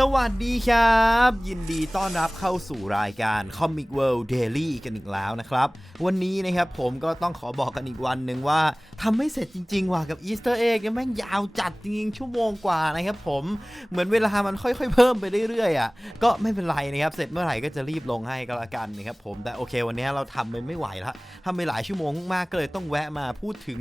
สวัสดีครับ ยินดีต้อนรับเข้าสู่รายการ Comic World Daily กันอีกแล้วนะครับ วันนี้นะครับผมก็ต้องขอบอกกันอีกวันหนึ่งว่าทำไม่เสร็จจริง ๆ ว่ะกับ Easter Egg เนี่ยแม่งยาวจัดจริงๆชั่วโมงกว่านะครับผมเหมือนเวลามันค่อยๆ เพิ่มไปเรื่อยๆอะก็ไม่เป็นไรนะครับ เสร็จเมื่อไหร่ก็จะรีบลงให้ก็แล้วกันนะครับผมแต่โอเควันนี้เราทำไปไม่ไหวละทำไปหลายชั่วโมงมากก็เลยต้องแวะมาพูดถึง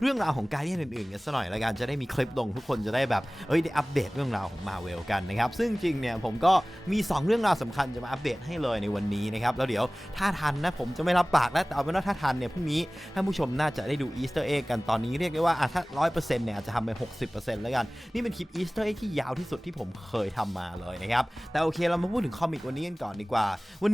เรื่องราวของการเดียนอื่นๆกันสักหน่อยละกันจะได้มีคลิปลงทุกคนจะได้แบบเอ้ยได้อัปเดตเรื่องราวของมาเวลกันนะครับซึ่งจริงเนี่ยผมก็มี 2 เรื่องราวสำคัญจะมาอัปเดตให้เลยในวันนี้นะครับ แล้วเดี๋ยวถ้าทันนะผมจะไม่รับปากแล้วแต่เอาเป็นว่าถ้าทันเนี่ยพรุ่งนี้ท่านผู้ชมน่าจะได้ดูอีสเตอร์เอ็กกันตอนนี้เรียกได้ว่าอะถ้าร้อยเปอร์เซ็นต์เนี่ยอาจจะทำไปหกสิบเปอร์เซ็นต์แล้วกัน นี่เป็นคลิปอีสเตอร์เอ็กที่ยาวที่สุดที่ผมเคยทำมาเลยนะครับแต่โอเคเรามาพูดถึงคอมิกวันนี้กันก่อนดีกว่า วัน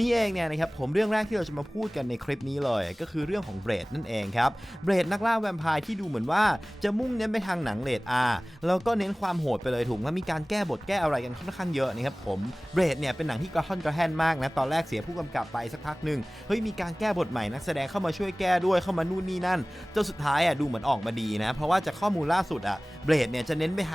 นี้เองเนี่ยนะครับผมเรื่องแรกที่เราจะมาพูดกันในคลิปนี้เลย ก็คือเรื่องของเบรดนั่นเองครับเบรดนักล่าแวมไพร์ที่ดูเหมือนว่าจะมุ่งเน้นไปทางหนังเลดอาแล้วก็เน้นความโหดไปเลยถูกไหมมีการแก้บทแก้อะไรกันค่อนข้างเยอะนะครับผมเบรดเนี่ยเป็นหนังที่กระท่อนกระแท่นมากนะตอนแรกเสียผู้กำกับไปสักพักหนึ่งเฮ้ยมีการแก้บทใหม่นักแสดงเข้ามาช่วยแก้ด้วยเข้ามานู่นนี่นั่นจนสุดท้ายอะดูเหมือนออกมาดีนะ เพราะว่าจากข้อมูลล่าสุดอะเบรดเนี่ยจะเน้นไปท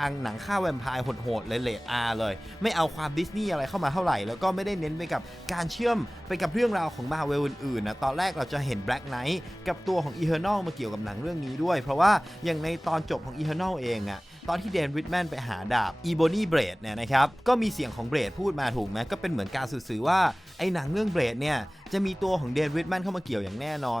างหนังฆ่าแวมไพร์โหดๆเลยเลดอาเลย ไม่เอาความดิสนีย์อะไรเข้ามาเท่าไหร่ แล้วก็ไม่ได้เน้นไปกับการเชื่อมไปกับเรื่องราวของมาเวลอื่นๆนะตอนแรกเราจะเห็นแบล็กไนท์กับตัวของอีเทอร์นอลมาเกี่ยวกับหนังเรื่องนี้ด้วย เพราะว่าอย่างในตอนจบของอีเทอร์นอลเองอะ ตอนที่เดนวิดแมนไปหาดาบอีโบนี่เบรดเนี่ยนะครับ ก็มีเสียงของเบรดพูดมาถูกไหมก็เป็นเหมือนการสื่อว่าไอ้หนังเรื่องเบรดเนี่ยจะมีตัวของเดนวิดแมนเข้ามาเกี่ยวอย่างแน่นอน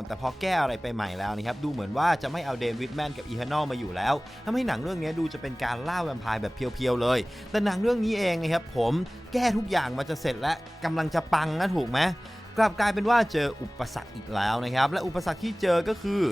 แต่พอแก้อะไรไปใหม่แล้วนะครับดูเหมือนว่าจะไม่เอาเดนวิดแมนกับอีเทนอลมาอยู่แล้วทำให้หนังเรื่องนี้ดูจะเป็นการล่าแวมไพร์แบบเพียวๆเลย แต่หนังเรื่องนี้เองนะครับผมแก้ทุกอย่างมาจะเสร็จและกำลังจะปังนะถูกไหมกลับกลายเป็นว่าเจออุปสรรคอีกแล้วนะครับ และอุปสรรคที่เจอก็คือ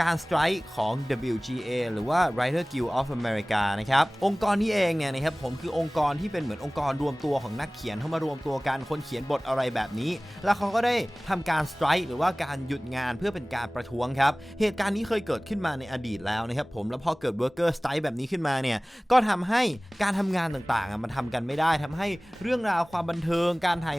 การสไตร์ของ WGA หรือว่า Writer Guild of America นะครับ องค์กรนี้เองเนี่ยนะครับผมคือองค์กรที่เป็นเหมือนองค์กรรวมตัวของนักเขียนเข้ามารวมตัวกันคนเขียนบทอะไรแบบนี้ แล้วเขาก็ได้ทำการสไตร์หรือว่าการหยุดงานเพื่อเป็นการประท้วงครับ เหตุการณ์นี้เคยเกิดขึ้นมาในอดีตแล้วนะครับผมแล้วพอเกิด Worker Strike แบบนี้ขึ้นมาเนี่ยก็ทำให้การทำงานต่างๆมันทำกันไม่ได้ทำให้เรื่องราวความบันเทิงการถ่าย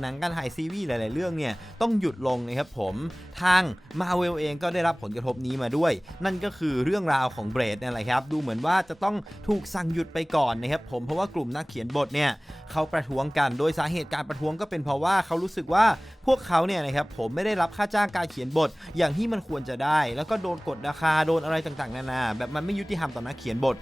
หนังการถ่ายซีรีส์หลาย ๆ เรื่องเนี่ยต้องหยุดลงนะครับผมทาง Marvel เองก็ได้รับผลกระทบนี้มาด้วยนั่นก็คือเรื่องราวของเบรดนี่แหละครับ ดูเหมือนว่าจะต้องถูกสั่งหยุดไปก่อนนะครับผมเพราะว่ากลุ่มนักเขียนบทเนี่ยเขาประท้วงกันโดยสาเหตุการประท้วงก็เป็นเพราะว่าเขารู้สึกว่าพวกเขาเนี่ยนะครับผมไม่ได้รับค่าจ้างการเขียนบท อย่างที่มันควรจะได้ แล้วก็โดนกดราคาโดนอะไรต่างๆนานาแบบมันไม่ยุติธรรมต่อนักเขียนบท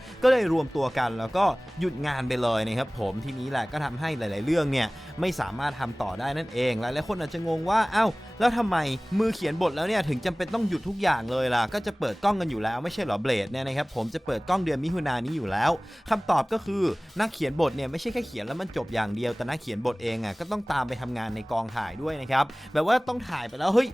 ก็เลยรวมตัวกัน แล้วก็หยุดงานไปเลยนะครับผมทีนี้แหละก็ทำให้หลาย ๆ เรื่องเนี่ยไม่สามารถทำต่อได้นั่นเองหลายๆคนอาจจะงงว่าเอ้าแล้วทำไมมือเขียนบทแล้วเนี่ยถึงจำเป็นต้องหยุดทุกอย่างเลยล่ะก็จะเปิดกล้องกันอยู่แล้วไม่ใช่เหรอเบลดเนี่ยนะครับผมจะเปิดกล้องเดือนมิถุนายนนี้อยู่แล้วคำตอบก็คือนักเขียนบทเนี่ยไม่ใช่แค่เขียนแล้วมันจบอย่างเดียว แต่นักเขียนบทเองอะก็ต้องตามไปทำงานในกองถ่ายด้วยนะครับแบบว่าต้องถ่ายไปแล้วเฮ้ย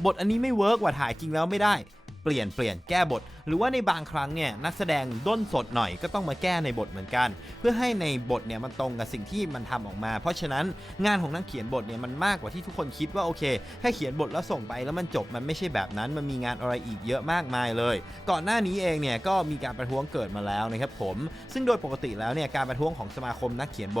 บทอันนี้ไม่เวิร์กว่าถ่ายจริงแล้วไม่ได้ เปลี่ยนเปลี่ยนแก้บท หรือว่าในบางครั้งเนี่ยนักแสดงด้นสดหน่อยก็ต้องมาแก้ในบทเหมือนกัน เพื่อให้ในบทเนี่ยมันตรงกับสิ่งที่มันทำออกมา เพราะฉะนั้นงานของนักเขียนบทเนี่ยมันมากกว่าที่ทุกคนคิดว่าโอเคแค่เขียนบทแล้วส่งไปแล้วมันจบมันไม่ใช่แบบนั้นมันมีงานอะไรอีกเยอะมากมายเลย ก่อนหน้านี้เองเนี่ยก็มีการประท้วงเกิดมาแล้วนะครับผม ซึ่งโดยปกติแล้วเนี่ยการประท้วงของสมาคมนักเขียนบ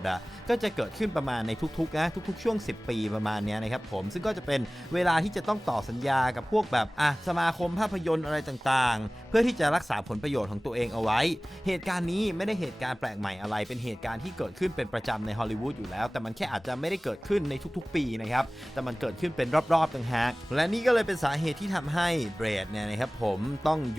ทอะก็จะเกิดขึ้นประมาณในทุกๆนะทุกๆ ช่วง 10 ปีประมาณนี้นะครับผมซึ่งก็จะเป็นเวลาที่จะต้องต่อสัญญากับพวกแบบอะสมาคมภาพยยนตร์อะไรต่างๆ เพื่อที่จะรักษาผลประโยชน์ของตัวเองเอาไว้ เหตุการณ์นี้ไม่ได้เหตุการณ์แปลกใหม่อะไร เป็นเหตุการณ์ที่เกิดขึ้นเป็นประจำในฮอลลีวูดอยู่แล้ว แต่มันแค่อาจจะไม่ได้เกิดขึ้นในทุกๆ ปีนะครับแต่มันเกิดขึ้นเป็นรอบๆต่างหากและนี่ก็เลยเป็นสาเหตุที่ทำให้เบรดเนี่ยนะครับผมต้องห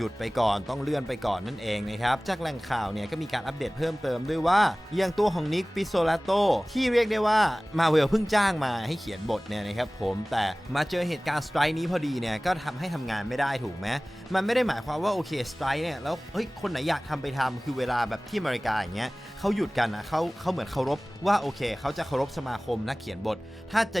ยุดไปก่อนต้องเลื่อนไปก่อนนั่นเองนะครับจากแหล่งข่าวเนี่ยก็มีการอัปเดตเพิ่มเติมด้วยว่าอย่างตัวของนิกปิโซลาโตที่เรียกได้ว่ามาเวลเพิ่งจ้างมาให้เขียนบทเนี่ยนะครับผมแต่มาเจอเหตุการณ์สไตร์นี้พอดีเนี่ยก็ทำให้ทำงานไม่ได้ถูกไหมมันไม่ได้หมายความว่าโอเคสไตร์เนี่ยแล้วเฮ้ยคนไหนอยากทำไปทำคือเวลาแบบที่อเมริกาอย่างเงี้ยเขาหยุดกันนะเขาเขาเหมือนเคารพว่าโอเคเขาจะเคารพสมาคมนักเขียนบท ถ้าจะ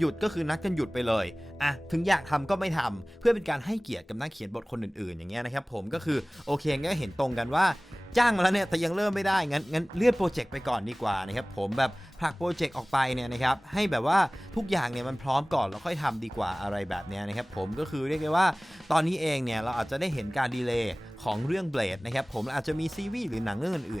หยุดก็คือนัดกันหยุดไปเลยอะถึงอยากทำก็ไม่ทำเพื่อเป็นการให้เกียรติกับนักเขียนบทคนอื่นๆ อย่างเงี้ยนะครับผมก็คือโอเคก็เห็นตรงกันว่า จ้างมาแล้วเนี่ยแต่ยังเริ่มไม่ได้งั้นงั้นเลื่อนโปรเจกต์ไปก่อนดีกว่านะครับผมแบบผลักโปรเจกต์ออกไปเนี่ยนะครับให้แบบว่าทุกอย่างเนี่ยมันพร้อมก่อนแล้วค่อยทำดีกว่าอะไรแบบเนี้ยนะครับผมก็คือเรียกได้ว่าตอนนี้เองเนี่ยเราอาจจะได้เห็นการดีเลย์ของเรื่อง Blade นะครับผมอาจจะมีซีรีส์หรือหนังเรื่องอื่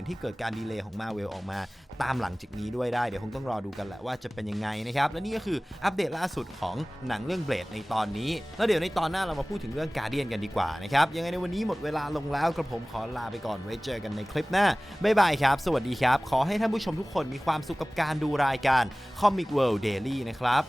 นๆ ที่เกิดการดีเลย์ของ Marvel ออกมาตามหลังจากนี้ด้วยได้ เดี๋ยวคงต้องรอดูกันแหละว่าจะเป็นยังไงนะครับและนี่ก็คืออัปเดตล่าสุดของหนังเรื่อง Blade ในตอนนี้ แล้วเดี๋ยวในตอนหน้าเรามาพูดถึงเรื่อง Guardian กันดีกว่านะครับยังไงในวันนี้หมดเวลาลงแล้วกระผมขอลาไปก่อนไว้เจอกันในคลิปหน้า บ๊ายบายครับ สวัสดีครับ ขอให้ท่านผู้ชมทุกคนมีความสุขกับการดูรายการ Comic World Daily นะครับ